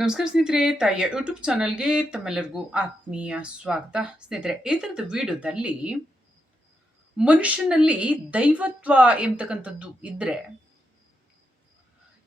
ನಮಸ್ಕಾರ ಸ್ನೇಹಿತರೆ, ತಾಯಿಯ ಯೂಟ್ಯೂಬ್ ಚಾನಲ್ಗೆ ತಮ್ಮೆಲ್ಲರಿಗೂ ಆತ್ಮೀಯ ಸ್ವಾಗತ. ಸ್ನೇಹಿತರೆ, ಈ ಥರದ ವಿಡಿಯೋದಲ್ಲಿ ಮನುಷ್ಯನಲ್ಲಿ ದೈವತ್ವ ಎಂಬತಕ್ಕಂಥದ್ದು ಇದ್ರೆ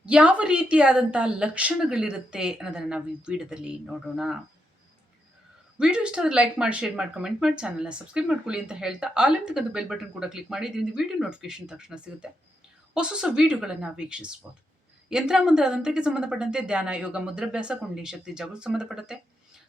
ಯಾವ ರೀತಿಯಾದಂತಹ ಲಕ್ಷಣಗಳಿರುತ್ತೆ ಅನ್ನೋದನ್ನು ನಾವು ಈ ವಿಡಿಯೋದಲ್ಲಿ ನೋಡೋಣ. ವಿಡಿಯೋ ಇಷ್ಟ ಲೈಕ್ ಮಾಡಿ ಶೇರ್ ಮಾಡಿ ಕಮೆಂಟ್ ಮಾಡಿ ಚಾನಲ್ನ ಸಬ್ಸ್ಕ್ರೈಬ್ ಮಾಡ್ಕೊಳ್ಳಿ ಅಂತ ಹೇಳ್ತಾ ಆಲ್ ಎಂತಕ್ಕಂಥ ಬೆಲ್ ಬಟನ್ ಕೂಡ ಕ್ಲಿಕ್ ಮಾಡಿ, ಇದರಿಂದ ವಿಡಿಯೋ ನೋಟಿಫಿಕೇಶನ್ ತಕ್ಷಣ ಸಿಗುತ್ತೆ. ಹೊಸ ಹೊಸ ವಿಡಿಯೋಗಳನ್ನು ವೀಕ್ಷಿಸ್ಬೋದು. ಯಂತ್ರ ಮಂತ್ರ ತಂತ್ರಕ್ಕೆ ಸಂಬಂಧಪಟ್ಟಂತೆ ಧ್ಯಾನ, ಯೋಗ, ಮುದ್ರಾಭ್ಯಾಸ, ಕುಂಡಲಿ ಶಕ್ತಿ, ಜಗತ್ತು ಸಂಬಂಧಪಟ್ಟಂತೆ,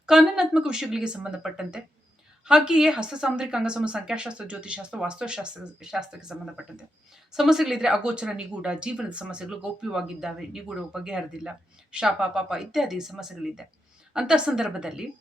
ಕಾನೂನಾತ್ಮಕ ವಿಷಯಗಳಿಗೆ ಸಂಬಂಧಪಟ್ಟಂತೆ. ಹಾಗೆಯೇ ಹಸ್ತ ಸಾಮುದ್ರಿಕ ಅಂಗಸಮ ಸಂಖ್ಯಾಶಾಸ್ತ್ರ ಜ್ಯೋತಿಷಾಸ್ತ್ರ ವಾಸ್ತುಶಾಸ್ತ್ರ, ಶಾಸ್ತ್ರಕ್ಕೆ ಸಂಬಂಧಪಟ್ಟಂತೆ. ಸಮಸ್ಯೆಗಳಿದ್ರೆ ಅಗೋಚರ, ನಿಗೂಢ, ಜೀವನದ ಸಮಸ್ಯೆಗಳು ಗೌಪ್ಯವಾಗಿದ್ದಾವೆ ನಿಗೂಢ ಬಗೆಹರಿದಿಲ್ಲ. ಶಾಪ, ಪಾಪ ಇತ್ಯಾದಿ ಸಮಸ್ಯೆಗಳಿದೆ. ಅಂತ ಸಂದರ್ಭದಲ್ಲಿ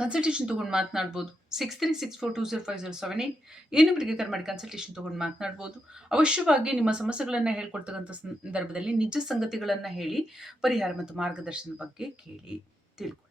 ಕನ್ಸಲ್ಟೇಷನ್ ತೊಗೊಂಡು ಮಾತನಾಡ್ಬೋದು. Six three six four two zero five zero seven eight ಈ ನಂಬರಿಗೆ ಕರೆ ಮಾಡಿ ಕನ್ಸಲ್ಟೇಷನ್ ತೊಗೊಂಡು ಮಾತನಾಡ್ಬೋದು. ಅವಶ್ಯವಾಗಿ ನಿಮ್ಮ ಸಮಸ್ಯೆಗಳನ್ನು ಹೇಳ್ಕೊಡ್ತಕ್ಕಂಥ ಸಂದರ್ಭದಲ್ಲಿ ನಿಜ ಸಂಗತಿಗಳನ್ನು ಹೇಳಿ, ಪರಿಹಾರ ಮತ್ತು ಮಾರ್ಗದರ್ಶನದ ಬಗ್ಗೆ ಕೇಳಿ ತಿಳ್ಕೊಳ್ಳಿ.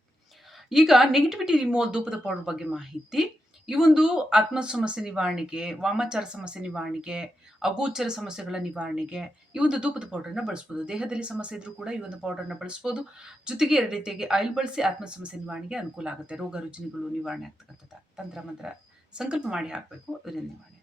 ಈಗ ನೆಗೆಟಿವಿಟಿ ರಿಮೂವ್ ಧೂಪದ ಪೌಡರ್ ಬಗ್ಗೆ ಮಾಹಿತಿ. ಈ ಒಂದು ಆತ್ಮ ಸಮಸ್ಯೆ ನಿವಾರಣೆಗೆ, ವಾಮಾಚಾರ ಸಮಸ್ಯೆ ನಿವಾರಣೆಗೆ, ಅಗೋಚರ ಸಮಸ್ಯೆಗಳ ನಿವಾರಣೆಗೆ ಈ ಒಂದು ಧೂಪದ ಪೌಡರ್ನ ಬಳಸ್ಬೋದು. ದೇಹದಲ್ಲಿ ಸಮಸ್ಯೆ ಇದ್ರೂ ಕೂಡ ಈ ಒಂದು ಪೌಡರ್ನ ಬಳಸ್ಬೋದು. ಜೊತೆಗೆ ಎರಡು ರೀತಿಯಾಗಿ ಆಯಿಲ್ ಬಳಸಿ ಆತ್ಮ ಸಮಸ್ಯೆ ನಿವಾರಣೆಗೆ ಅನುಕೂಲ ಆಗುತ್ತೆ. ರೋಗ ರುಜಿನಗಳು ನಿವಾರಣೆ ಆಗ್ತಕ್ಕಂಥದ್ದು. ತಂತ್ರ, ಮಂತ್ರ ಸಂಕಲ್ಪ ಮಾಡಿ ಹಾಕಬೇಕು. ಅದರಿಂದ ನಿವಾರಣೆ.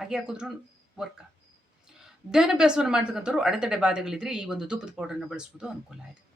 ಹಾಗೆ ಹಾಕಿದ್ರು ವರ್ಕ್ ಧ್ಯಾನಾಭ್ಯಾಸವನ್ನು ಮಾಡ್ತಕ್ಕಂಥವ್ರು ಅಡೆತಡೆ ಬಾಧೆಗಳಿದ್ರೆ ಈ ಒಂದು ಧೂಪದ ಪೌಡರ್ನ ಬಳಸ್ಬೋದು. ಅನುಕೂಲ ಇದೆ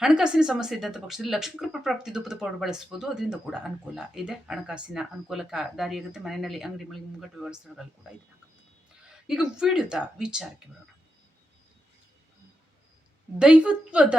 ಹಣಕಾಸಿನ ಸಮಸ್ಯೆ ಇದ್ದಂಥ ಪಕ್ಷದಲ್ಲಿ ಲಕ್ಷ್ಮೀ ಕೃಪಾ ಪ್ರಾಪ್ತಿ ಧೂಪದ ಪೌಡರ್ ಬಳಸ್ಬೋದು, ಅದರಿಂದ ಕೂಡ ಅನುಕೂಲ ಇದೆ. ಹಣಕಾಸಿನ ಅನುಕೂಲಕ್ಕೆ ದಾರಿಯಾಗುತ್ತೆ. ಮನೆಯಲ್ಲಿ ಅಂಗಡಿ ಮಳಿಗೆ ಮುಂಗಟ್ಟು ವ್ಯವಸ್ಥೆಗಳು ಕೂಡ ಇದೆ. ಈಗ ವಿಡಿಯೋದ ವಿಚಾರಕ್ಕೆ ಬರೋಣ. ದೈವತ್ವದ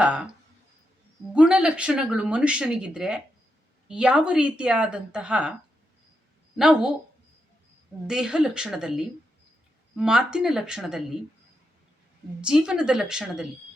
ಗುಣಲಕ್ಷಣಗಳು ಮನುಷ್ಯನಿಗಿದ್ರೆ ಯಾವ ರೀತಿಯಾದಂತಹ ನಾವು ದೇಹ ಲಕ್ಷಣದಲ್ಲಿ, ಮಾತಿನ ಲಕ್ಷಣದಲ್ಲಿ, ಜೀವನದ ಲಕ್ಷಣದಲ್ಲಿ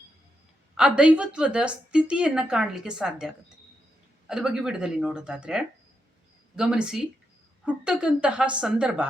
ಆ ದೈವತ್ವದ ಸ್ಥಿತಿಯನ್ನು ಕಾಣಲಿಕ್ಕೆ ಸಾಧ್ಯ ಆಗುತ್ತೆ. ಅದ್ರ ಬಗ್ಗೆ ಬಿಡದಲ್ಲಿ ನೋಡೋದಾದರೆ, ಗಮನಿಸಿ, ಹುಟ್ಟಕ್ಕಂತಹ ಸಂದರ್ಭ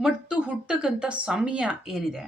ಮತ್ತು ಹುಟ್ಟಕ್ಕಂಥ ಸಮಯ ಏನಿದೆ?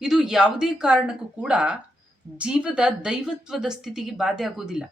ಇದು ಯಾವುದೇ ಕಾರಣಕ್ಕೂ ಕೂಡ ಜೀವದ ದೈವತ್ವದ ಸ್ಥಿತಿಗೆ ಬಾಧೆ ಆಗೋದಿಲ್ಲ.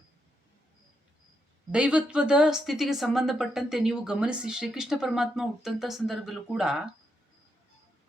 ದೈವತ್ವದ ಸ್ಥಿತಿಗೆ ಸಂಬಂಧಪಟ್ಟಂತೆ ನೀವು ಗಮನಿಸಿ ಶ್ರೀಕೃಷ್ಣ ಪರಮಾತ್ಮ ಹುಟ್ಟಂತ ಸಂದರ್ಭದಲ್ಲೂ ಕೂಡ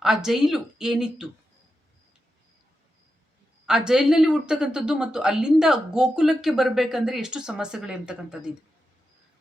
ಆ ಜೈಲು ಏನಿತ್ತು? ಆ ಜೈಲಿನಲ್ಲಿ ಹುಟ್ಟತಕ್ಕಂಥದ್ದು ಮತ್ತು ಅಲ್ಲಿಂದ ಗೋಕುಲಕ್ಕೆ ಬರಬೇಕಂದ್ರೆ ಎಷ್ಟು ಸಮಸ್ಯೆಗಳು ಎಂಬತಕ್ಕಂಥದ್ದು ಇದೆ.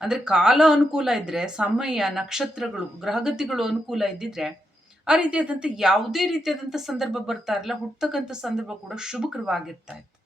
ಅಂದ್ರೆ ಕಾಲ ಅನುಕೂಲ ಇದ್ರೆ, ಸಮಯ, ನಕ್ಷತ್ರಗಳು, ಗ್ರಹಗತಿಗಳು ಅನುಕೂಲ ಇದ್ದಿದ್ರೆ ಆ ರೀತಿಯಾದಂಥ ಯಾವುದೇ ರೀತಿಯಾದಂಥ ಸಂದರ್ಭ ಬರ್ತಾ ಇರಲ್ಲ ಹುಟ್ಟತಕ್ಕಂಥ ಸಂದರ್ಭ ಕೂಡ ಶುಭಕರವಾಗಿರ್ತಾ ಇತ್ತು.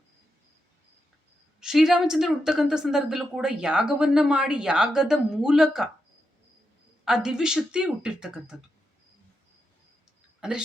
ಶ್ರೀರಾಮಚಂದ್ರ ಹುಟ್ಟತಕ್ಕಂಥ ಸಂದರ್ಭದಲ್ಲೂ ಕೂಡ ಯಾಗವನ್ನ ಮಾಡಿ, ಯಾಗದ ಮೂಲಕ ಆ ದಿವ್ಯಶಕ್ತಿ ಹುಟ್ಟಿರ್ತಕ್ಕಂಥದ್ದು. ಅಂದ್ರೆ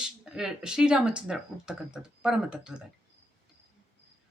ಶ್ರೀರಾಮಚಂದ್ರ ಹುಟ್ಟತಕ್ಕಂಥದ್ದು, ಪರಮ ತತ್ವದಲ್ಲಿ.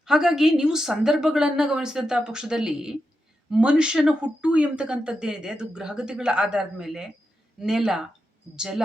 ಹಾಗಾಗಿ ನೀವು ಸಂದರ್ಭಗಳನ್ನು ಗಮನಿಸಿದಂತಹ ಪಕ್ಷದಲ್ಲಿ ಮನುಷ್ಯನ ಹುಟ್ಟು ಎಂಬತಕ್ಕಂಥದ್ದೇನಿದೆ ಅದು ಗ್ರಹಗತಿಗಳ ಆಧಾರದ ಮೇಲೆ, ನೆಲ, ಜಲ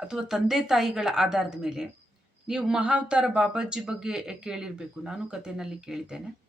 ಅಥವಾ ತಂದೆ ತಾಯಿಗಳ ಆಧಾರದ ಮೇಲೆ. ನೀವು ಮಹಾವತಾರ ಬಾಬಾಜಿ ಬಗ್ಗೆ ಕೇಳಿರಬೇಕು. ನಾನು ಕಥೆನಲ್ಲಿ ಕೇಳಿದ್ದೇನೆ.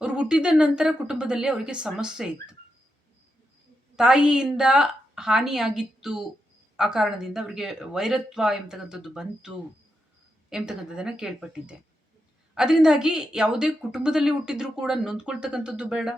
ಅವ್ರು ಹುಟ್ಟಿದ ನಂತರ ಕುಟುಂಬದಲ್ಲಿ ಅವರಿಗೆ ಸಮಸ್ಯೆ ಇತ್ತು. ತಾಯಿಯಿಂದ ಹಾನಿಯಾಗಿತ್ತು ಆ ಕಾರಣದಿಂದ ಅವರಿಗೆ ವೈರತ್ವ ಎಂಬತಕ್ಕಂಥದ್ದು ಬಂತು ಎಂಬತಕ್ಕಂಥದ್ದನ್ನು ಕೇಳ್ಪಟ್ಟಿದ್ದೆ. ಅದರಿಂದಾಗಿ ಯಾವುದೇ ಕುಟುಂಬದಲ್ಲಿ ಹುಟ್ಟಿದ್ರು ಕೂಡ ನೊಂದ್ಕೊಳ್ತಕ್ಕಂಥದ್ದು ಬೇಡ.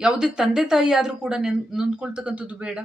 ಯಾವುದೇ ತಂದೆ ತಾಯಿ ಆದರೂ ಕೂಡ ನೊಂದ್ಕೊಳ್ತಕ್ಕಂಥದ್ದು ಬೇಡ.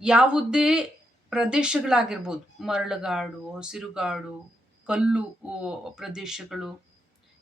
ಯಾವುದೇ ಪ್ರದೇಶಗಳಾಗಿರ್ಬೋದು, ಮರಳುಗಾಡು, ಹಸಿರುಗಾಡು, ಕಲ್ಲು ಪ್ರದೇಶಗಳು,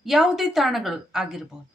ಯಾವುದೇ ತಾಣಗಳು ಆಗಿರ್ಬೋದು.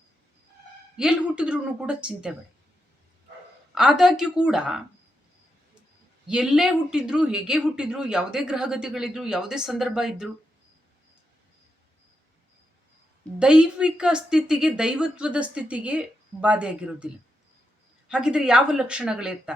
ಎಲ್ಲಿ ಹುಟ್ಟಿದ್ರು ಕೂಡ ಚಿಂತೆ ಬೇಡ. ಆದಾಗ್ಯೂ ಕೂಡ ಎಲ್ಲೇ ಹುಟ್ಟಿದ್ರು, ಹೇಗೆ ಹುಟ್ಟಿದ್ರು, ಯಾವುದೇ ಗ್ರಹಗತಿಗಳಿದ್ರು, ಯಾವುದೇ ಸಂದರ್ಭ ಇದ್ರು ದೈವಿಕ ಸ್ಥಿತಿಗೆ, ದೈವತ್ವದ ಸ್ಥಿತಿಗೆ ಬಾಧೆಯಾಗಿರೋದಿಲ್ಲ ಹಾಗಿದ್ರೆ ಯಾವ ಲಕ್ಷಣಗಳಿರ್ತಾ?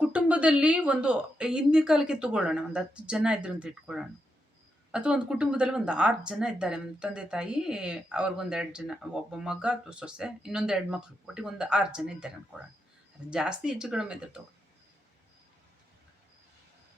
ಕುಟುಂಬದಲ್ಲಿ ಒಂದು ಹಿಂದಿನ ಕಾಲಕ್ಕೆ ತಗೊಳ್ಳೋಣ, ಒಂದು ಹತ್ತು ಜನ ಇದ್ರು ಅಂತ ಇಟ್ಕೊಳ್ಳೋಣ. ಅಥವಾ ಒಂದು ಕುಟುಂಬದಲ್ಲಿ ಒಂದು ಆರು ಜನ ಇದ್ದಾರೆ ತಂದೆ ತಾಯಿ ಅವ್ರಿಗೊಂದು ಎರಡು ಜನ, ಒಬ್ಬ ಮಗ ಅಥವಾ ಸೊಸೆ, ಇನ್ನೊಂದು ಎರಡು ಮಕ್ಕಳು, ಒಟ್ಟಿಗೆ ಒಂದು ಆರು ಜನ ಇದ್ದಾರೆ ಅನ್ಕೊಳ್ಳೋಣ ಜಾಸ್ತಿ ಹೆಚ್ಚು ಕಡಿಮೆ ಇದ್ರೆ ತಗೋ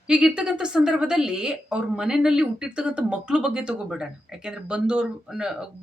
ಹೀಗಿರ್ತಕ್ಕಂಥ ಸಂದರ್ಭದಲ್ಲಿ ಅವ್ರ ಮನೆಯಲ್ಲಿ ಹುಟ್ಟಿರ್ತಕ್ಕಂಥ ಮಕ್ಕಳು ಬಗ್ಗೆ ತಗೋಬಿಡೋಣ. ಯಾಕೆಂದ್ರೆ ಬಂದವರು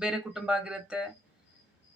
ಬೇರೆ ಕುಟುಂಬ ಆಗಿರುತ್ತೆ,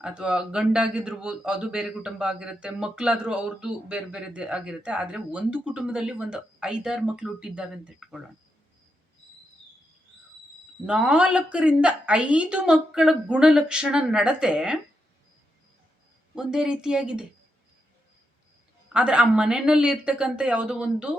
ಅಥವಾ ಗಂಡಾಗಿದ್ರು ಅದು ಬೇರೆ ಕುಟುಂಬ ಆಗಿರುತ್ತೆ ಮಕ್ಕಳಾದ್ರೂ ಅವ್ರದ್ದು ಬೇರೆ ಬೇರೆ ಆಗಿರುತ್ತೆ, ಆದ್ರೆ ಒಂದು ಕುಟುಂಬದಲ್ಲಿ ಒಂದು ಐದಾರು ಮಕ್ಕಳು ಹುಟ್ಟಿದ್ದಾವೆ ಅಂತ ಇಟ್ಕೊಳ್ಳೋಣ. ನಾಲ್ಕರಿಂದ ಐದು ಮಕ್ಕಳ ಗುಣಲಕ್ಷಣ ನಡತೆ ಒಂದೇ ರೀತಿಯಾಗಿದೆ. ಆದ್ರೆ ಆ ಮನೆಯಲ್ಲಿ ಇರ್ತಕ್ಕಂಥ ಯಾವುದೋ ಒಂದು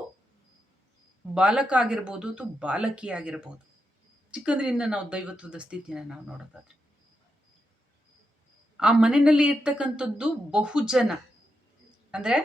ಬಾಲಕ ಆಗಿರ್ಬೋದು ಅಥವಾ ಬಾಲಕಿ ಆಗಿರ್ಬೋದು. ಚಿಕ್ಕಂದ್ರಿಂದ ನಾವು ದೈವತ್ವದ ಸ್ಥಿತಿನ ನಾವು ನೋಡೋದಾದ್ರೆ. ಆ ಮನೆಯಲ್ಲಿ ಇರ್ತಕ್ಕಂಥದ್ದು ಬಹುಜನ. ಅಂದ್ರೆ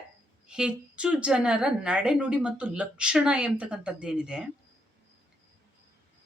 ಹೆಚ್ಚು ಜನರ ನಡೆನುಡಿ ಮತ್ತು ಲಕ್ಷಣ ಎಂಬತಕ್ಕಂಥದ್ದೇನಿದೆ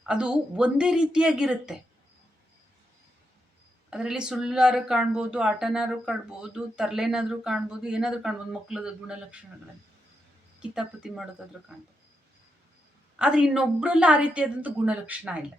ಅದು ಒಂದೇ ರೀತಿಯಾಗಿರುತ್ತೆ. ಅದರಲ್ಲಿ ಸುಳ್ಳಾರು ಕಾಣ್ಬೋದು, ಆಟನಾರು ಕಾಣ್ಬೋದು, ತರ್ಲೇನಾದ್ರೂ ಕಾಣ್ಬೋದು, ಏನಾದ್ರೂ ಕಾಣ್ಬೋದು, ಮಕ್ಕಳದ ಗುಣಲಕ್ಷಣಗಳನ್ನು ಕಿತಾಪತಿ ಮಾಡೋದಾದ್ರೂ ಕಾಣ್ಬೋದು. ಆದ್ರೆ ಇನ್ನೊಬ್ಬರಲ್ಲಿ ಆ ರೀತಿಯಾದಂಥ ಗುಣಲಕ್ಷಣ ಇಲ್ಲ.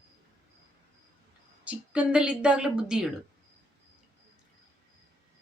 ಚಿಕ್ಕಂದಲ್ಲಿದ್ದಾಗಲೇ ಬುದ್ಧಿ ಹೇಳು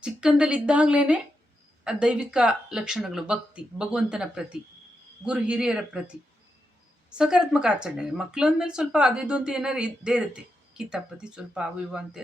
ಚಿಕ್ಕಂದಲ್ಲಿದ್ದಾಗಲೇ ದೈವಿಕ ಲಕ್ಷಣಗಳು, ಭಕ್ತಿ, ಭಗವಂತನ ಪ್ರತಿ, ಗುರು ಹಿರಿಯರ ಪ್ರತಿ, ಸಕಾರಾತ್ಮಕ ಆಚರಣೆ. ಮಕ್ಕಳು ಸ್ವಲ್ಪ ಅದಿದು ಅಂತ ಏನಾದ್ರು ಇದ್ದೇ ಇರುತ್ತೆ. ಕಿತಾಪತಿ ಸ್ವಲ್ಪ ಅವು ಅಂತ.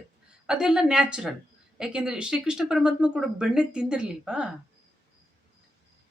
ಅದೆಲ್ಲ ನ್ಯಾಚುರಲ್ ಯಾಕೆಂದ್ರೆ ಶ್ರೀಕೃಷ್ಣ ಪರಮಾತ್ಮ ಕೂಡ ಬೆಣ್ಣೆ ತಿಂದಿರ್ಲಿಲ್ವಾ?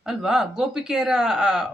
ಅಲ್ವಾ? ಗೋಪಿಕೆಯರ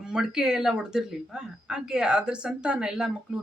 ಮಡಿಕೆ ಎಲ್ಲ ಹೊಡೆದಿರ್ಲಿಲ್ವಾ ಹಾಗೆ ಅದ್ರ ಸಂತಾನ ಎಲ್ಲ ಮಕ್ಕಳು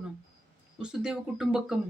ವಸುದೇವ ಕುಟುಂಬಕ್ಕಮ್ಮ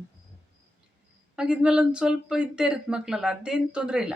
ಹಾಗಿದ್ಮೇಲೆ ಒಂದು ಸ್ವಲ್ಪ ಇದ್ದೇ ಇರುತ್ತೆ ಮಕ್ಕಳಲ್ಲ ಅದೇನು ತೊಂದರೆ ಇಲ್ಲ.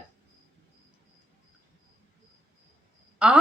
ಆ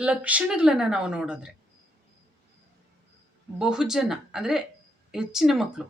ಲಕ್ಷಣಗಳನ್ನ ನಾವು ನೋಡಿದ್ರೆ, ಬಹುಜನ, ಅಂದ್ರೆ ಹೆಚ್ಚಿನ ಮಕ್ಕಳು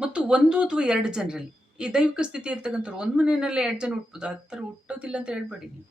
ಮತ್ತು ಒಂದು ಅಥವಾ ಎರಡು ಜನರಲ್ಲಿ, ಈ ದೈವಿಕ ಸ್ಥಿತಿ ಇರ್ತಕ್ಕಂಥವ್ರು ಒಂದು ಮನೆಯಲ್ಲೇ ಎರಡು ಜನ ಹುಟ್ಬೋದು, ಆ ಥರ ಹುಟ್ಟೋದಿಲ್ಲ ಅಂತ ಹೇಳ್ಬೇಡಿ ನೀವು.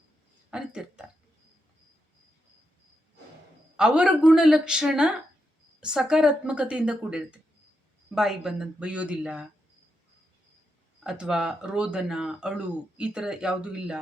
ಅರಿತಿರ್ತಾರೆ. ಅವರ ಗುಣಲಕ್ಷಣ ಸಕಾರಾತ್ಮಕತೆಯಿಂದ ಕೂಡಿರುತ್ತೆ. ಬಾಯಿಗೆ ಬಂದಂತ ಬೈಯೋದಿಲ್ಲ, ಅಥವಾ ರೋದನ, ಅಳು ಈ ಥರ ಯಾವುದೂ ಇಲ್ಲ.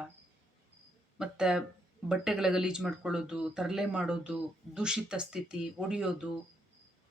ಮತ್ತು ಬಟ್ಟೆಗಳ ಗಲೀಜು ಮಾಡ್ಕೊಳ್ಳೋದು, ತರಲೆ ಮಾಡೋದು, ದೂಷಿತ ಸ್ಥಿತಿ, ಒಡೆಯೋದು,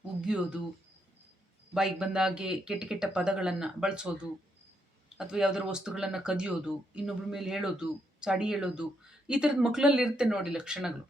ಉಗ್ಗಿಯೋದು, ಬಾಯಿಗೆ ಬಂದಾಗೆ ಕೆಟ್ಟ ಕೆಟ್ಟ ಪದಗಳನ್ನು ಬಳಸೋದು, ಅಥವಾ ಯಾವ್ದಾದ್ರು ವಸ್ತುಗಳನ್ನು ಕದಿಯೋದು ಇನ್ನೊಬ್ಬರ ಮೇಲೆ ಹೇಳೋದು, ಚಾಡಿ ಹೇಳೋದು, ಈ ಥರದ ಮಕ್ಕಳಲ್ಲಿ ಇರುತ್ತೆ ನೋಡಿ ಲಕ್ಷಣಗಳು.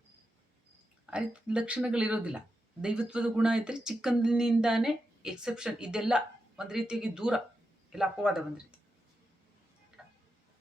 ಆ ರೀತಿ ಲಕ್ಷಣಗಳಿರೋದಿಲ್ಲ. ದೈವತ್ವದ ಗುಣ ಇದ್ದರೆ ಚಿಕ್ಕಂದಿನಿಂದಾನೇ ಎಕ್ಸೆಪ್ಷನ್ ಇದೆಲ್ಲ ಒಂದು ರೀತಿಯಾಗಿ ದೂರ, ಎಲ್ಲ ಅಪವಾದ ಒಂದು ರೀತಿ.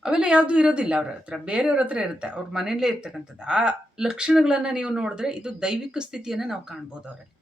ಅವೆಲ್ಲ ಯಾವುದೂ ಇರೋದಿಲ್ಲ ಅವ್ರ ಹತ್ರ. ಬೇರೆಯವ್ರ ಹತ್ರ ಇರುತ್ತೆ. ಅವ್ರ ಮನೆಯಲ್ಲೇ ಇರ್ತಕ್ಕಂಥದ್ದು. ಆ ಲಕ್ಷಣಗಳನ್ನ ನೀವು ನೋಡಿದ್ರೆ ಇದು ದೈವಿಕ ಸ್ಥಿತಿಯನ್ನ ನಾವು ಕಾಣ್ಬೋದು ಅವರಲ್ಲಿ.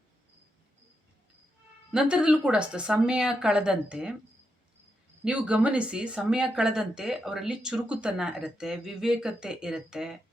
ನಂತರದಲ್ಲೂ ಕೂಡ ಅಷ್ಟೆ, ಸಮಯ ಕಳೆದಂತೆ ನೀವು ಗಮನಿಸಿ, ಸಮಯ ಕಳೆದಂತೆ ಅವರಲ್ಲಿ ಚುರುಕುತನ ಇರುತ್ತೆ, ವಿವೇಕತೆ ಇರುತ್ತೆ.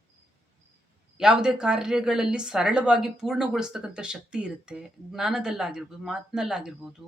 ಯಾವುದೇ ಕಾರ್ಯಗಳಲ್ಲಿ ಸರಳವಾಗಿ ಪೂರ್ಣಗೊಳಿಸ್ತಕ್ಕಂಥ ಶಕ್ತಿ ಇರುತ್ತೆ. ಜ್ಞಾನದಲ್ಲಾಗಿರ್ಬೋದು, ಮಾತಿನಲ್ಲಾಗಿರ್ಬೋದು,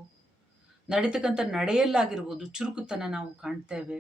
ನಡೀತಕ್ಕಂಥ ನಡೆಯಲ್ಲಾಗಿರ್ಬೋದು, ಚುರುಕುತನ ನಾವು ಕಾಣ್ತೇವೆ.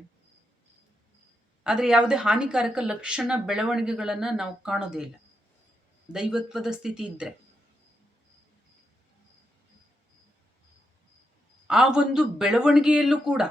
ಆದರೆ ಯಾವುದೇ ಹಾನಿಕಾರಕ ಲಕ್ಷಣ ಬೆಳವಣಿಗೆಗಳನ್ನು ನಾವು ಕಾಣೋದೇ ಇಲ್ಲ. ದೈವತ್ವದ ಸ್ಥಿತಿ ಇದ್ರೆ. ಆ ಒಂದು ಬೆಳವಣಿಗೆಯಲ್ಲೂ ಕೂಡ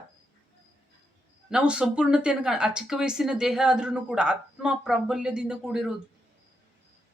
ನಾವು ಸಂಪೂರ್ಣತೆಯನ್ನು ಆ ಚಿಕ್ಕ ವಯಸ್ಸಿನ ದೇಹ ಆದ್ರೂ ಕೂಡ ಆತ್ಮ ಪ್ರಾಬಲ್ಯದಿಂದ ಕೂಡಿರೋದು.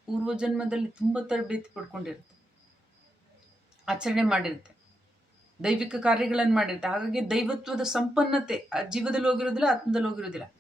ಪೂರ್ವ ಜನ್ಮದಲ್ಲಿ ತುಂಬಾ ತರಬೇತಿ ಪಡ್ಕೊಂಡಿರುತ್ತೆ. ಆಚರಣೆ ಮಾಡಿರುತ್ತೆ. ದೈವಿಕ ಕಾರ್ಯಗಳನ್ನು ಮಾಡಿರುತ್ತೆ. ಹಾಗಾಗಿ ದೈವತ್ವದ ಸಂಪನ್ನತೆ, ಆ ಜೀವದಲ್ಲಿ ಹೋಗಿರೋದಿಲ್ಲ, ಆತ್ಮದಲ್ಲಿ ಹೋಗಿರೋದಿಲ್ಲ.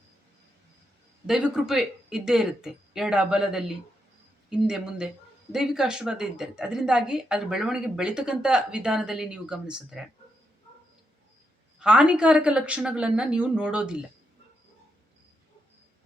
ದೈವ ಕೃಪೆ ಇದ್ದೇ ಇರುತ್ತೆ. ಎಡ ಬಲದಲ್ಲಿ, ಹಿಂದೆ ಮುಂದೆ ದೈವಿಕ ಆಶೀರ್ವಾದ ಇದ್ದೇ ಇರುತ್ತೆ. ಅದರಿಂದಾಗಿ ಅದ್ರ ಬೆಳವಣಿಗೆ ಬೆಳೀತಕ್ಕಂಥ ವಿಧಾನದಲ್ಲಿ ನೀವು ಗಮನಿಸಿದ್ರೆ ಹಾನಿಕಾರಕ ಲಕ್ಷಣಗಳನ್ನ ನೀವು ನೋಡೋದಿಲ್ಲ.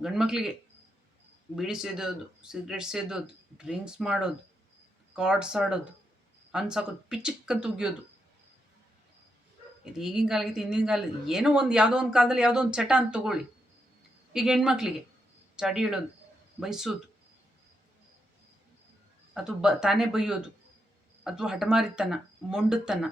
ಗಂಡ್ಮಕ್ಳಿಗೆ ಬೀಡಿ ಸೇದೋದು, ಸಿಗರೇಟ್ ಸೇದೋದು, ಡ್ರಿಂಕ್ಸ್ ಮಾಡೋದು, ಕಾರ್ಡ್ಸ್ ಆಡೋದು ಅನ್ಸಾಕೋದು ಪಿಚ್ಚಕ್ಕಂತ ಉಗಿಯೋದು. ಇದು ಈಗಿನ ಕಾಲಕ್ಕೆ ಹಿಂದಿನ ಕಾಲದ ಏನೋ ಒಂದು ಯಾವುದೋ ಒಂದು ಕಾಲದಲ್ಲಿ ಯಾವುದೋ ಒಂದು ಚಟ ಅಂತ ತಗೊಳ್ಳಿ. ಈಗ ಹೆಣ್ಮಕ್ಳಿಗೆ ಚಡಿ ಇಡೋದು ಬಯಸೋದು ಅಥವಾ ಬ, ತಾನೇ ಬೈಯೋದು ಅಥವಾ ಹಠಮಾರಿತನ, ಮೊಂಡುತನ,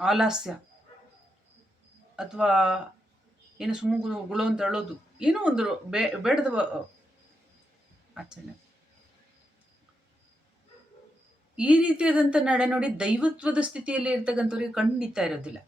ಆಲಾಸ್ಯ, ಅಥವಾ ಏನು ಸುಮ್ಮನೆ ಗುಳು ಅಂತ ಹೇಳೋದು ಏನೋ ಒಂದು ಬೇ, ಬೇಡದ ಆಚರಣೆ ಈ ರೀತಿಯಾದಂಥ ನಡೆನುಡಿ ದೈವತ್ವದ ಸ್ಥಿತಿಯಲ್ಲಿ ಇರ್ತಕ್ಕಂಥವ್ರಿಗೆ ಖಂಡಿತ ಇರೋದಿಲ್ಲ.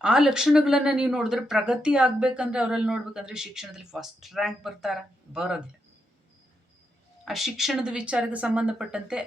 ಆ ಲಕ್ಷಣಗಳನ್ನ ನೀವು ನೋಡಿದ್ರೆ ಪ್ರಗತಿ ಆಗ್ಬೇಕಂದ್ರೆ ಅವರಲ್ಲಿ ನೋಡ್ಬೇಕಂದ್ರೆ ಶಿಕ್ಷಣದಲ್ಲಿ ಫಸ್ಟ್ ರ್ಯಾಂಕ್ ಬರ್ತಾರ, ಬರೋದಿಲ್ಲ. ಆ ಶಿಕ್ಷಣದ ವಿಚಾರಕ್ಕೆ ಸಂಬಂಧಪಟ್ಟಂತೆ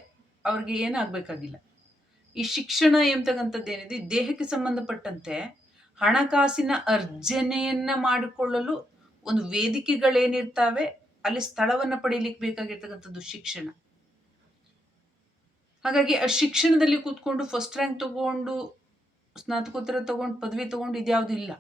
ಅವ್ರಿಗೆ ಏನಾಗಬೇಕಾಗಿಲ್ಲ. ಈ ಶಿಕ್ಷಣ ಎಂಬತಕ್ಕಂಥದ್ದು ಏನಿದೆ ದೇಹಕ್ಕೆ ಸಂಬಂಧಪಟ್ಟಂತೆ ಹಣಕಾಸಿನ ಅರ್ಜನೆಯನ್ನ ಮಾಡಿಕೊಳ್ಳಲು ಒಂದು ವೇದಿಕೆಗಳೇನಿರ್ತಾವೆ, ಅಲ್ಲಿ ಸ್ಥಳವನ್ನ ಪಡೀಲಿಕ್ಕೆ ಬೇಕಾಗಿರ್ತಕ್ಕಂಥದ್ದು ಶಿಕ್ಷಣ. ಹಾಗಾಗಿ ಆ ಶಿಕ್ಷಣದಲ್ಲಿ ಕೂತ್ಕೊಂಡು ಫಸ್ಟ್ ರ್ಯಾಂಕ್ ತಗೊಂಡು, ಸ್ನಾತಕೋತ್ತರ ತಗೊಂಡು, ಪದವಿ ತಗೊಂಡು ಇದ್ಯಾವುದು ಇಲ್ಲ.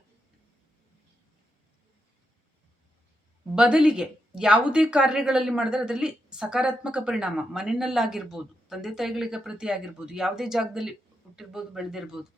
ಬದಲಿಗೆ ಯಾವುದೇ ಕಾರ್ಯಗಳಲ್ಲಿ ಮಾಡಿದ್ರೆ ಅದರಲ್ಲಿ ಸಕಾರಾತ್ಮಕ ಪರಿಣಾಮ, ಮನೆಯಲ್ಲಾಗಿರ್ಬೋದು, ತಂದೆ ತಾಯಿಗಳಿಗೆ ಪ್ರತಿ ಆಗಿರ್ಬೋದು ಯಾವುದೇ ಜಾಗದಲ್ಲಿ ಹುಟ್ಟಿರ್ಬೋದು, ಬೆಳೆದಿರ್ಬೋದು.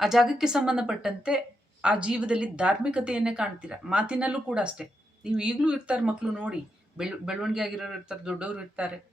ಆ ಜಾಗಕ್ಕೆ ಸಂಬಂಧಪಟ್ಟಂತೆ ಆ ಜೀವದಲ್ಲಿ ಧಾರ್ಮಿಕತೆಯನ್ನೇ ಕಾಣ್ತೀರ? ಮಾತಿನಲ್ಲೂ ಕೂಡ ಅಷ್ಟೇ. ನೀವು ಈಗಲೂ ಇರ್ತಾರೆ ಮಕ್ಕಳು ನೋಡಿ. ಬೆಳ್ ಬೆಳವಣಿಗೆ ಆಗಿರೋರು ಇರ್ತಾರೆ, ದೊಡ್ಡವರು ಇರ್ತಾರೆ.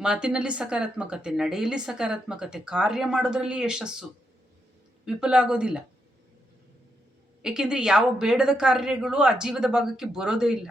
ಮಾತಿನಲ್ಲಿ ಸಕಾರಾತ್ಮಕತೆ, ನಡೆಯಲ್ಲಿ ಸಕಾರಾತ್ಮಕತೆ, ಕಾರ್ಯ ಮಾಡೋದ್ರಲ್ಲಿ ಯಶಸ್ಸು. ವಿಫಲ ಆಗೋದಿಲ್ಲ. ಏಕೆಂದ್ರೆ ಯಾವ ಬೇಡದ ಕಾರ್ಯಗಳು ಆ ಜೀವದ ಭಾಗಕ್ಕೆ ಬರೋದೇ ಇಲ್ಲ.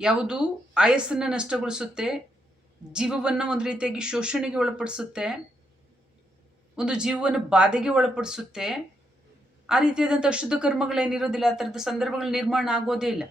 ಯಾವುದು ಆಯಸ್ಸನ್ನು ನಷ್ಟಗೊಳಿಸುತ್ತೆ, ಜೀವವನ್ನು ಒಂದು ರೀತಿಯಾಗಿ ಶೋಷಣೆಗೆ ಒಳಪಡಿಸುತ್ತೆ ಒಂದು ಜೀವವನ್ನು ಬಾಧೆಗೆ ಒಳಪಡಿಸುತ್ತೆ, ಆ ರೀತಿಯಾದಂಥ ಶುದ್ಧ ಕರ್ಮಗಳೇನಿರೋದಿಲ್ಲ ಆ ಥರದ ಸಂದರ್ಭಗಳ ನಿರ್ಮಾಣ ಆಗೋದೇ ಇಲ್ಲ.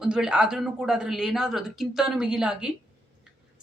ಒಂದು ವೇಳೆ ಆದ್ರೂ ಕೂಡ ಅದರಲ್ಲಿ ಏನಾದರೂ ಅದಕ್ಕಿಂತನೂ ಮಿಗಿಲಾಗಿ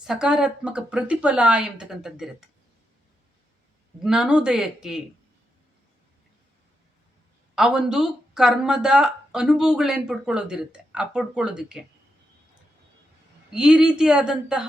ಸಕಾರಾತ್ಮಕ ಪ್ರತಿಫಲ ಎಂಬತಕ್ಕಂಥದ್ದಿರುತ್ತೆ. ಜ್ಞಾನೋದಯಕ್ಕೆ ಆ ಒಂದು ಕರ್ಮದ ಅನುಭವಗಳೇನು ಪಡ್ಕೊಳ್ಳೋದಿರುತ್ತೆ? ಆ ಪಡ್ಕೊಳ್ಳೋದಕ್ಕೆ ಈ ರೀತಿಯಾದಂತಹ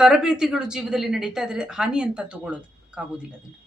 ತರಬೇತಿಗಳು ಜೀವದಲ್ಲಿ ನಡೀತಾ ಆದರೆ ಹಾನಿ ಅಂತ ತಗೊಳ್ಳೋದಕ್ಕಾಗೋದಿಲ್ಲ ಅದನ್ನು.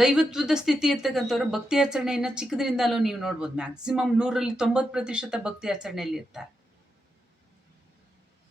ದೈವತ್ವದ ಸ್ಥಿತಿ ಇರ್ತಕ್ಕಂಥವ್ರು ಭಕ್ತಿ ಆಚರಣೆಯನ್ನು ಚಿಕ್ಕದ್ರಿಂದಲೂ ನೀವು ನೋಡ್ಬೋದು. ಮ್ಯಾಕ್ಸಿಮಮ್ ನೂರಲ್ಲಿ ತೊಂಬತ್ತು ಪ್ರತಿಶತ ಭಕ್ತಿ ಆಚರಣೆಯಲ್ಲಿ ಇರ್ತಾರೆ.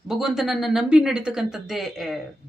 ಭಗವಂತನನ್ನ ನಂಬಿ ನಡೀತಕ್ಕಂಥದ್ದೇ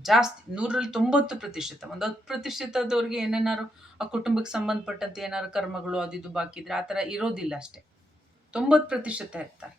ಜಾಸ್ತಿ ನೂರಲ್ಲಿ ತೊಂಬತ್ತು ಪ್ರತಿಶತ. ಒಂದು ಹತ್ತು ಪ್ರತಿಶತದವ್ರಿಗೆ ಏನೇನಾರು ಆ ಕುಟುಂಬಕ್ಕೆ ಸಂಬಂಧಪಟ್ಟಂತೆ ಏನಾರು ಕರ್ಮಗಳು ಅದು ಇದು ಬಾಕಿ ಇದ್ರೆ ಆ ಥರ ಇರೋದಿಲ್ಲ ಅಷ್ಟೇ. ತೊಂಬತ್ತು ಪ್ರತಿಶತ ಇರ್ತಾರೆ.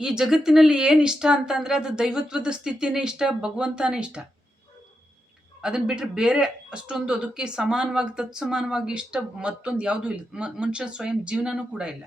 ಈ ಜಗತ್ತಿನಲ್ಲಿ ಏನು ಇಷ್ಟ ಅಂತಂದ್ರೆ ಅದು ದೈವತ್ವದ ಸ್ಥಿತಿನೇ ಇಷ್ಟ, ಭಗವಂತನೇ ಇಷ್ಟ. ಅದನ್ನ ಬಿಟ್ರೆ ಬೇರೆ ಅಷ್ಟೊಂದು ಅದಕ್ಕೆ ಸಮಾನವಾಗಿ, ತತ್ಸಮಾನವಾಗಿ ಇಷ್ಟ ಮತ್ತೊಂದು ಯಾವುದೂ ಇಲ್ಲ. ಮನುಷ್ಯ ಸ್ವಯಂ ಜೀವನನೂ ಕೂಡ ಇಲ್ಲ.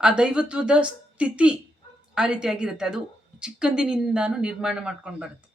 ಆ ದೈವತ್ವದ ಸ್ಥಿತಿ ಆ ರೀತಿಯಾಗಿರುತ್ತೆ. ಅದು ಚಿಕ್ಕಂದಿನಿಂದಾನು ನಿರ್ಮಾಣ ಮಾಡ್ಕೊಂಡು ಬರುತ್ತೆ.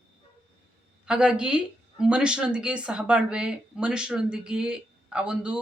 ಹಾಗಾಗಿ ಮನುಷ್ಯರೊಂದಿಗೆ ಸಹಬಾಳ್ವೆ, ಮನುಷ್ಯರೊಂದಿಗೆ ಆ ಒಂದು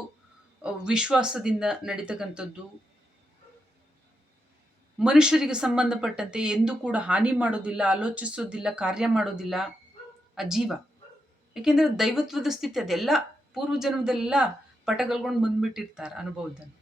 ವಿಶ್ವಾಸದಿಂದ ನಡೀತಕ್ಕಂಥದ್ದು, ಮನುಷ್ಯರಿಗೆ ಸಂಬಂಧಪಟ್ಟಂತೆ ಎಂದೂ ಕೂಡ ಹಾನಿ ಮಾಡೋದಿಲ್ಲ, ಆಲೋಚಿಸೋದಿಲ್ಲ, ಕಾರ್ಯ ಮಾಡೋದಿಲ್ಲ ಆ ಜೀವ. ಯಾಕೆಂದ್ರೆ ದೈವತ್ವದ ಸ್ಥಿತಿ ಅದೆಲ್ಲ ಪೂರ್ವ ಜನ್ಮದೆಲ್ಲ ಪಟಗಲ್ಕೊಂಡು ಬಂದ್ಬಿಟ್ಟಿರ್ತಾರೆ ಅನುಭವದಲ್ಲಿ.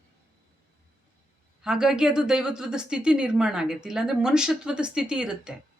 ಹಾಗಾಗಿ ಅದು ದೈವತ್ವದ ಸ್ಥಿತಿ ನಿರ್ಮಾಣ ಆಗೈತಿ. ಇಲ್ಲಾಂದ್ರೆ ಮನುಷ್ಯತ್ವದ ಸ್ಥಿತಿ ಇರುತ್ತೆ.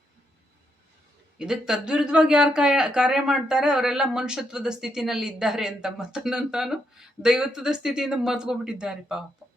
ಇದಕ್ಕೆ ತದ್ವಿರುದ್ಧವಾಗಿ ಯಾರು ಕಾರ್ಯ ಮಾಡ್ತಾರೆ? ಅವರೆಲ್ಲ ಮನುಷ್ಯತ್ವದ ಸ್ಥಿತಿನಲ್ಲಿ ಇದ್ದಾರೆ ಅಂತ ಮತ್ತೊಂದಂತಾನು ದೈವತ್ವದ ಸ್ಥಿತಿಯಿಂದ ಮರ್ತ್ಕೊಬಿಟ್ಟಿದ್ದಾರೆ ಪಾಪ.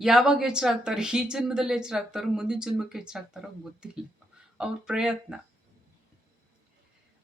ಯಾವಾಗ ಎಚ್ಚರಾಗ್ತಾರೆ ಈ ಜನ್ಮದಲ್ಲಿ ಎಚ್ಚರಾಗ್ತಾರೋ ಮುಂದಿನ ಜನ್ಮಕ್ಕೆ ಹೆಚ್ಚಾಗ್ತಾರೋ ಗೊತ್ತಿಲ್ಲ. ಅವ್ರ ಪ್ರಯತ್ನ.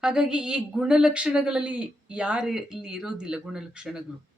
ಹಾಗಾಗಿ ಈ ಗುಣಲಕ್ಷಣಗಳಲ್ಲಿ ಯಾರು ಇಲ್ಲಿ ಇರೋದಿಲ್ಲ ಗುಣಲಕ್ಷಣಗಳು.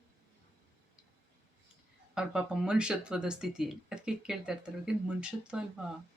ಅವ್ರ ಪಾಪ ಮನುಷ್ಯತ್ವದ ಸ್ಥಿತಿಯಲ್ಲಿ. ಅದಕ್ಕೆ ಕೇಳ್ತಾ ಇರ್ತಾರೆ ಅವಾಗೇನು ಮನುಷ್ಯತ್ವ ಅಲ್ವಾ?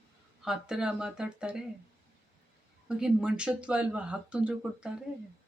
ಆ ಮಾತಾಡ್ತಾರೆ. ಅವಾಗೇನು ಮನುಷ್ಯತ್ವ ಅಲ್ವಾ? ಹಾಕ್ ತೊಂದರೆ ಕೊಡ್ತಾರೆ.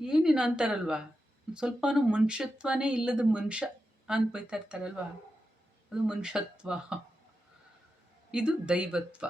ಏನೇನು ಅಂತಾರಲ್ವಾ? ಸ್ವಲ್ಪನೂ ಮನುಷ್ಯತ್ವನೇ ಇಲ್ಲದ ಮನುಷ್ಯ ಅಂತ ಬೈತಾ ಇರ್ತಾರಲ್ವಾ? ಅದು ಮನುಷ್ಯತ್ವ. ಇದು ದೈವತ್ವ.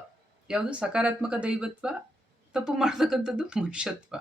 ಯಾವುದು ಸಕಾರಾತ್ಮಕ ದೈವತ್ವ? ತಪ್ಪು ಮಾಡ್ತಕ್ಕಂಥದ್ದು ಮನುಷ್ಯತ್ವ.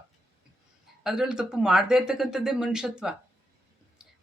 ಅದರಲ್ಲಿ ತಪ್ಪು ಮಾಡದೇ ಇರ್ತಕ್ಕಂಥದ್ದೇ ಮನುಷ್ಯತ್ವ.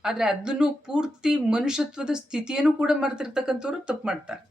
ಆದರೆ ಅದನ್ನು ಪೂರ್ತಿ ಮನುಷ್ಯತ್ವದ ಸ್ಥಿತಿಯನ್ನು ಕೂಡ ಮರೆತಿರ್ತಕ್ಕಂಥವ್ರು ತಪ್ಪು ಮಾಡ್ತಾರೆ.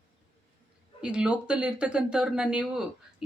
ಈಗ ಲೋಕದಲ್ಲಿ ಇರ್ತಕ್ಕಂಥವ್ರನ್ನ ನೀವು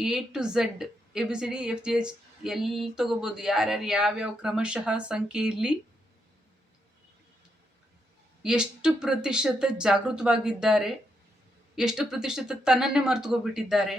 A to Z A B C D F G H ಎಲ್ಲಿ ತಗೋಬೋದು? ಯಾರ್ಯಾರು ಯಾವ್ಯಾವ ಕ್ರಮಶಃ ಸಂಖ್ಯೆ ಇರಲಿ ಎಷ್ಟು ಪ್ರತಿಶತ ಜಾಗೃತವಾಗಿದ್ದಾರೆ? ಎಷ್ಟು ಪ್ರತಿಶತ ತನ್ನನ್ನೇ ಮರ್ತುಕೊಬಿಟ್ಟಿದ್ದಾರೆ?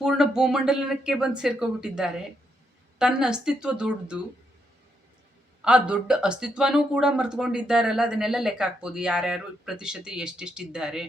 ಪೂರ್ಣ ಭೂಮಂಡಲಕ್ಕೆ ಬಂದು ಸೇರ್ಕೊಬಿಟ್ಟಿದ್ದಾರೆ ತನ್ನ ಅಸ್ತಿತ್ವ ದೊಡ್ಡದು ಆ ದೊಡ್ಡ ಅಸ್ತಿತ್ವನೂ ಕೂಡ ಮರ್ತ್ಕೊಂಡಿದ್ದಾರಲ್ಲ, ಅದನ್ನೆಲ್ಲ ಲೆಕ್ಕ ಹಾಕ್ಬೋದು. ಯಾರ್ಯಾರು ಪ್ರತಿಶತ ಎಷ್ಟೆಷ್ಟಿದ್ದಾರೆ,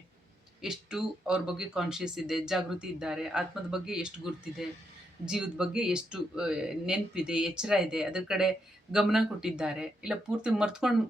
ಎಷ್ಟು ಅವ್ರ ಬಗ್ಗೆ ಕಾನ್ಷಿಯಸ್ ಇದೆ, ಜಾಗೃತಿ ಇದ್ದಾರೆ, ಆತ್ಮದ ಬಗ್ಗೆ ಎಷ್ಟು ಗುರ್ತಿದೆ, ಜೀವದ ಬಗ್ಗೆ ಎಷ್ಟು ನೆನಪಿದೆ, ಎಚ್ಚರ ಇದೆ, ಅದರ ಕಡೆ ಗಮನ ಕೊಟ್ಟಿದ್ದಾರೆ. ಇಲ್ಲ, ಪೂರ್ತಿ ಮರ್ತ್ಕೊಂಡು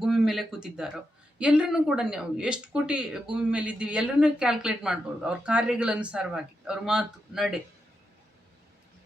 ಭೂಮಿ ಮೇಲೆ ಕೂತಿದ್ದಾರೋ. ಎಲ್ಲರನ್ನೂ ಕೂಡ ನಾವು ಎಷ್ಟು ಕೋಟಿ ಭೂಮಿ ಮೇಲೆ ಇದ್ದೀವಿ ಎಲ್ಲರನ್ನೂ ಕ್ಯಾಲ್ಕುಲೇಟ್ ಮಾಡ್ಬೋದು. ಅವ್ರ ಕಾರ್ಯಗಳನುಸಾರವಾಗಿ, ಅವ್ರ ಮಾತು, ನಡೆ,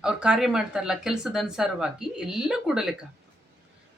ಅವ್ರು ಕಾರ್ಯ ಮಾಡ್ತಾರಲ್ಲ ಕೆಲಸದ ಅನುಸಾರವಾಗಿ ಎಲ್ಲ ಕೂಡ ಲೆಕ್ಕ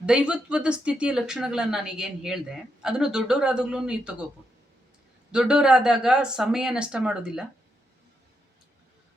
ದೈವತ್ವದ ಸ್ಥಿತಿಯ ಲಕ್ಷಣಗಳನ್ನು ನಾನೀಗೇನು ಹೇಳಿದೆ, ಅದನ್ನು ದೊಡ್ಡವರಾದಾಗ್ಲೂ ನೀವು ತಗೋಬೋದು. ದೊಡ್ಡವರಾದಾಗ ಸಮಯ ನಷ್ಟ ಮಾಡೋದಿಲ್ಲ.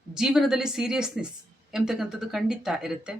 ಜೀವನದಲ್ಲಿ ಸೀರಿಯಸ್ನೆಸ್ ಎಂಬತಕ್ಕಂಥದ್ದು ಖಂಡಿತ ಇರುತ್ತೆ.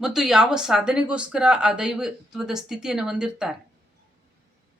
ಮತ್ತು ಯಾವ ಸಾಧನೆಗೋಸ್ಕರ ಆ ದೈವತ್ವದ ಸ್ಥಿತಿಯನ್ನು ಹೊಂದಿರ್ತಾರೆ?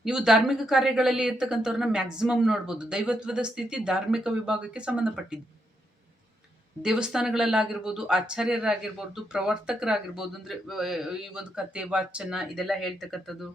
ನೀವು ಧಾರ್ಮಿಕ ಕಾರ್ಯಗಳಲ್ಲಿ ಇರ್ತಕ್ಕಂಥವ್ರನ್ನ ಮ್ಯಾಕ್ಸಿಮಮ್ ನೋಡ್ಬೋದು. ದೈವತ್ವದ ಸ್ಥಿತಿ ಧಾರ್ಮಿಕ ವಿಭಾಗಕ್ಕೆ ಸಂಬಂಧಪಟ್ಟಿದ್ದು. ದೇವಸ್ಥಾನಗಳಲ್ಲಾಗಿರ್ಬೋದು, ಆಚಾರ್ಯರಾಗಿರ್ಬೋದು, ಪ್ರವರ್ತಕರಾಗಿರ್ಬೋದು, ಅಂದ್ರೆ ಈ ಒಂದು ಕತೆ, ವಾಚನ, ಇದೆಲ್ಲ ಹೇಳ್ತಕ್ಕಂಥದ್ದು.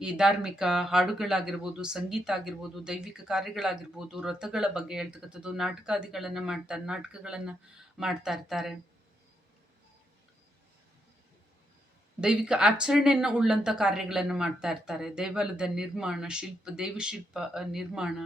ಈ ಧಾರ್ಮಿಕ ಹಾಡುಗಳಾಗಿರ್ಬೋದು, ಸಂಗೀತ ಆಗಿರ್ಬೋದು, ದೈವಿಕ ಕಾರ್ಯಗಳಾಗಿರ್ಬೋದು, ರಥಗಳ ಬಗ್ಗೆ ಹೇಳ್ತಕ್ಕಂಥದ್ದು, ನಾಟಕಾದಿಗಳನ್ನ ಮಾಡ್ತಾರೆ ನಾಟಕಗಳನ್ನು ಮಾಡ್ತಾ ಇರ್ತಾರೆ. ದೈವಿಕ ಆಚರಣೆಯನ್ನು ಉಳ್ಳಂತ ಕಾರ್ಯಗಳನ್ನು ಮಾಡ್ತಾ ಇರ್ತಾರೆ. ದೇವಾಲಯದ ನಿರ್ಮಾಣ, ಶಿಲ್ಪ, ದೇವಶಿಲ್ಪ ನಿರ್ಮಾಣ.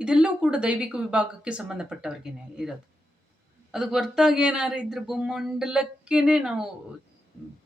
ಇದೆಲ್ಲವೂ ಕೂಡ ದೈವಿಕ ವಿಭಾಗಕ್ಕೆ ಸಂಬಂಧಪಟ್ಟವ್ರಿಗೇನೆ ಇರೋದು. ಅದಕ್ಕೆ ಹೊರತಾಗಿ ಏನಾರು ಇದ್ರೆ ಭೂಮಂಡಲಕ್ಕೇನೆ ನಾವು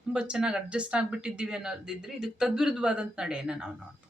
ತುಂಬ ಚೆನ್ನಾಗಿ ಅಡ್ಜಸ್ಟ್ ಆಗಿಬಿಟ್ಟಿದ್ದೀವಿ ಅನ್ನೋದಿದ್ರೆ ಇದಕ್ಕೆ ತದ್ವಿರುದ್ಧವಾದಂಥ ನಡೆಯನ್ನು ನಾವು ನೋಡ್ಬೋದು.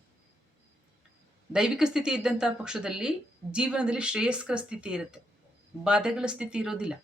ದೈವಿಕ ಸ್ಥಿತಿ ಇದ್ದಂಥ ಪಕ್ಷದಲ್ಲಿ ಜೀವನದಲ್ಲಿ ಶ್ರೇಯಸ್ಕರ ಸ್ಥಿತಿ ಇರುತ್ತೆ. ಬಾಧೆಗಳ ಸ್ಥಿತಿ ಇರೋದಿಲ್ಲ.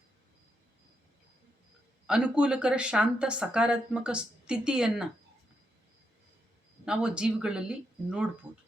ಅನುಕೂಲಕರ, ಶಾಂತ, ಸಕಾರಾತ್ಮಕ ಸ್ಥಿತಿಯನ್ನು ನಾವು ಜೀವಿಗಳಲ್ಲಿ ನೋಡ್ಬೋದು.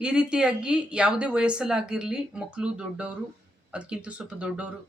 ಈ ರೀತಿಯಾಗಿ ಯಾವುದೇ ವಯಸ್ಸಲ್ಲಾಗಿರಲಿ, ಮಕ್ಕಳು ದೊಡ್ಡವರು, ಅದಕ್ಕಿಂತ ಸ್ವಲ್ಪ ದೊಡ್ಡವರು,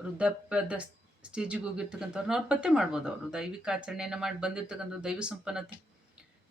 ವೃದ್ಧಾಪ್ಯದ ಸ್ಟೇಜಿಗೆ ಹೋಗಿರ್ತಕ್ಕಂಥವ್ರನ್ನ ಅವ್ರು ಪತ್ತೆ ಮಾಡ್ಬೋದು ಅವರು. ದೈವಿಕ ಆಚರಣೆಯನ್ನು ಮಾಡಿ ಬಂದಿರ್ತಕ್ಕಂಥ ದೈವ ಸಂಪನ್ನತೆ,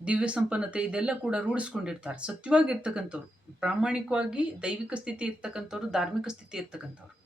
ದಿವ್ಯ ಸಂಪನ್ನತೆ ಇದೆಲ್ಲ ಕೂಡ ರೂಢಿಸ್ಕೊಂಡಿರ್ತಾರೆ. ಸತ್ಯವಾಗಿರ್ತಕ್ಕಂಥವ್ರು, ಪ್ರಾಮಾಣಿಕವಾಗಿ ದೈವಿಕ ಸ್ಥಿತಿ ಇರ್ತಕ್ಕಂಥವ್ರು, ಧಾರ್ಮಿಕ ಸ್ಥಿತಿ ಇರ್ತಕ್ಕಂಥವ್ರು.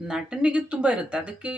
ನಟನೆಗೆ ತುಂಬ ಇರುತ್ತೆ. ಅದಕ್ಕೆ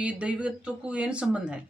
ಈ ದೈವತ್ವಕ್ಕೂ ಏನು ಸಂಬಂಧ ಇಲ್ಲ.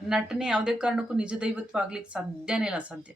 ನಟನೆ ಯಾವುದೇ ಕಾರಣಕ್ಕೂ ನಿಜ ದೈವತ್ವ ಆಗ್ಲಿಕ್ಕೆ ಸಾಧ್ಯನೇ ಇಲ್ಲ ಸಾಧ್ಯ.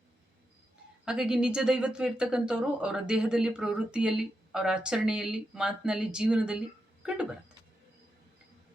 ಹಾಗಾಗಿ ನಿಜ ದೈವತ್ವ ಇರ್ತಕ್ಕಂಥವ್ರು ಅವರ ದೇಹದಲ್ಲಿ, ಪ್ರವೃತ್ತಿಯಲ್ಲಿ, ಅವರ ಆಚರಣೆಯಲ್ಲಿ, ಮಾತಿನಲ್ಲಿ, ಜೀವನದಲ್ಲಿ ಕಂಡು ಬರುತ್ತೆ.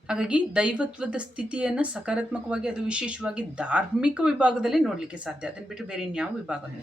ಹಾಗಾಗಿ ದೈವತ್ವದ ಸ್ಥಿತಿಯನ್ನು ಸಕಾರಾತ್ಮಕವಾಗಿ ಅದು ವಿಶೇಷವಾಗಿ ಧಾರ್ಮಿಕ ವಿಭಾಗದಲ್ಲಿ ನೋಡಲಿಕ್ಕೆ ಸಾಧ್ಯ. ಅದನ್ನು ಬಿಟ್ಟು ಬೇರೆ ಇನ್ಯಾವ ವಿಭಾಗನೂ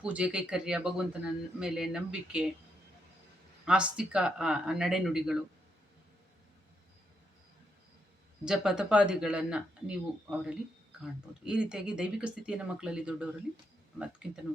ಪೂಜೆ, ಕೈಕರ್ಯ, ಭಗವಂತನ ಮೇಲೆ ನಂಬಿಕೆ, ಆಸ್ತಿಕ ನಡೆನುಡಿಗಳು ಜಪ ತಪಾದಿಗಳನ್ನು ನೀವು ಅವರಲ್ಲಿ ಕಾಣ್ಬೋದು. ಈ ರೀತಿಯಾಗಿ ದೈವಿಕ ಸ್ಥಿತಿಯನ್ನು ಮಕ್ಕಳಲ್ಲಿ ದೊಡ್ಡವರಲ್ಲಿ ಅದಕ್ಕಿಂತನೂ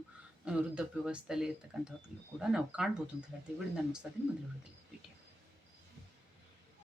ವೃದ್ಧಾಪ್ಯ ವ್ಯವಸ್ಥೆಯಲ್ಲಿ ಇರ್ತಕ್ಕಂಥವ್ರಲ್ಲೂ ಕೂಡ ನಾವು ಕಾಣ್ಬೋದು ಅಂತ ಹೇಳ್ತೀವಿ. ನಾನು ಮುಗಿಸ್ತಾ ಇದ್ದೀನಿ. ಮುಂದಿನ ಭೇಟಿ